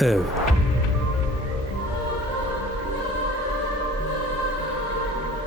Ev.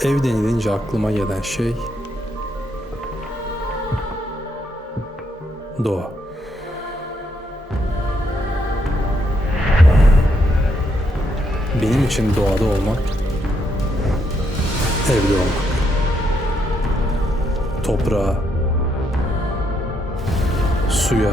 Ev denilince aklıma gelen şey doğa. Benim için doğada olmak, evde olmak. Toprağa, suya,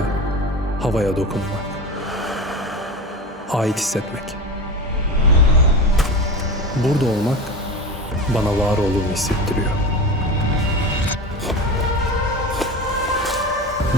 havaya dokunmak. Ait hissetmek. Burada olmak bana var olduğumu hissettiriyor.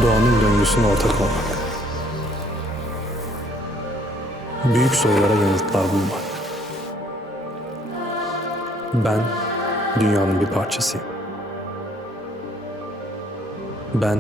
Doğanın döngüsüne ortak olmak. Büyük sorulara yanıtlar bulmak. Ben dünyanın bir parçasıyım. Ben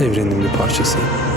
evrenin bir parçasıyım.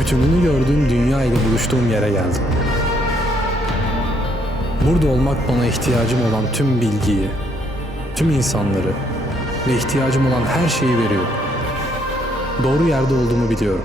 Bütününü gördüğüm dünya ile buluştuğum yere geldim. Burada olmak bana ihtiyacım olan tüm bilgiyi, tüm insanları ve ihtiyacım olan her şeyi veriyor. Doğru yerde olduğumu biliyorum.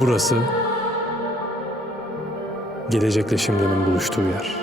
Burası gelecekle şimdinin buluştuğu yer.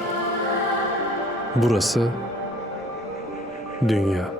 Burası dünya.